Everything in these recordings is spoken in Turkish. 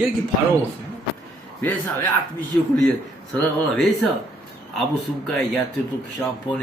Diyor ki para olsun. Veysel yatmış yukarıya. Sonra ona Veysel Abu Sumka'yı getirdik şamponu.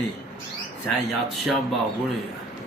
Sen yatışan bak bunu.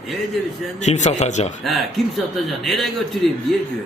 Ne demiş sen de? Kim satacak? He, kim satacak? Nereye götüreyim diyor ki.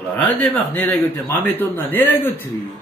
Ulan ne demek nereye götüreyim? Ahmet onunla nereye götüreyim?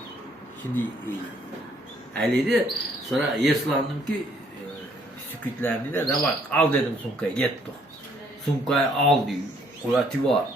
Şimdi e, öyleydi. Sonra yerslandım ki e, sükütlerini de de bak al dedim Sumka'yı gittik. Sumka'yı al diyor. Kuvveti var.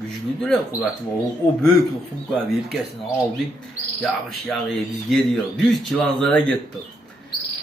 Güçlüdür ya kuvveti. O, o büyük Sumka'yı bir kesin aldım. Yağış yağıyor biz geliyor. Düz Çılanzara gittik.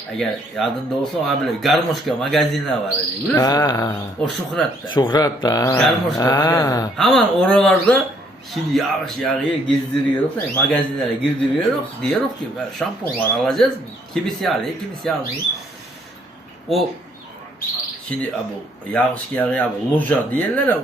Eğer yadında olsa ha böyle Garmoşka magazinler var dedi. Biliyor musun? Ha. O Şuhrat'ta. Şuhrat da. ha. Garmoşka magazin. Hemen oralarda şimdi yağış yağıyor gezdiriyoruz. Yani magazinlere girdiriyoruz. Diyoruz ki "Ben şampon var alacağız mı? Kimisi alıyor, kimisi almıyor. O şimdi bu yağış yağıyor abi loja diyorlar ya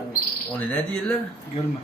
onu ne diyorlar? Görmek.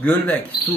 Gölmek su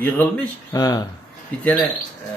yığılmış. Ha. Bir tane e,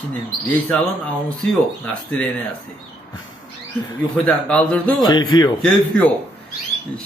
şimdi Veysal'ın avunusu yok. Nastreneyası. Yukarıdan kaldırdı mı? Keyfi yok. Keyfi yok.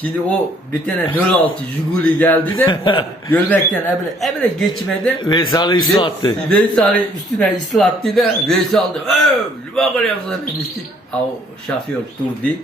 Şimdi o bir tane 06 Jiguli geldi de o gölmekten ebile, ebile geçmedi. Veysel ıslattı. Ve- Veysal'ın üstüne ıslattı da Veysal da "Ey, ne bakar yapsın demiştik. O şoför durdu.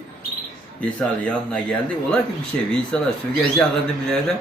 Veysal'ın yanına geldi. Ola ki bir şey Veysal'a sökecek adımlarına.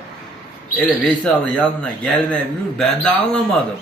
Öyle Veysal'ın yanına gelmeyebilir. Ben de anlamadım.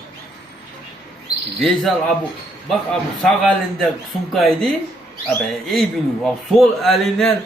Veysel abu bak abu sağ elinde sumkaydı. Abi iyi bilir. Abi sol elinden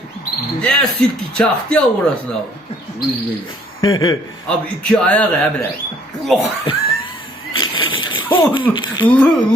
ne silki çaktı ya orasına abi. Abi iki ayak emre. Yok.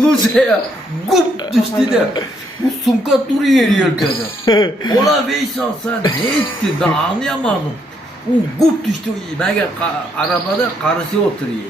Luce'ye gup düştü de bu sumka duruyor yerkede. Ola Veysel sen ne ettin ben anlayamadım. O gup düştü. Ben gel ka- arabada karısı oturuyor.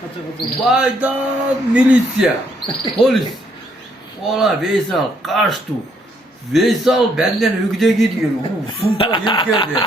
Kaça. Baydan milisya, polis. Ola Veysel kaçtı. Veysel benden hükde gidiyor. Bu sunta yürkedi.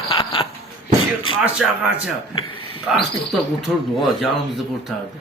kaça kaça. Kaçtık da kurtardı. O canımızı kurtardı.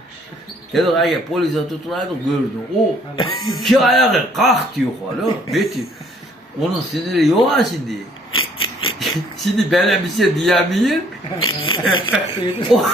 Dedik eğer polise tutulaydı gördü. O iki ayağı kalk diyor hala. Beti. Onun siniri yok ha şimdi. şimdi bana bir şey diyemiyor. o,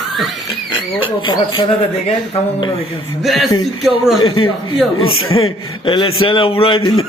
O, o tokat sana da de tamam ona bakın. ne sikke burası yaktı ya. Hele sene vuraydın.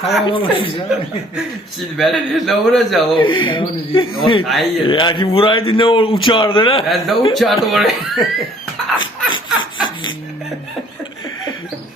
Tamam ona bakacağım. Şimdi beni ne vuracak o? Ben hayır. Ya ki vuraydın ne uçardın ha? Ben de uçardım oraya. Mm.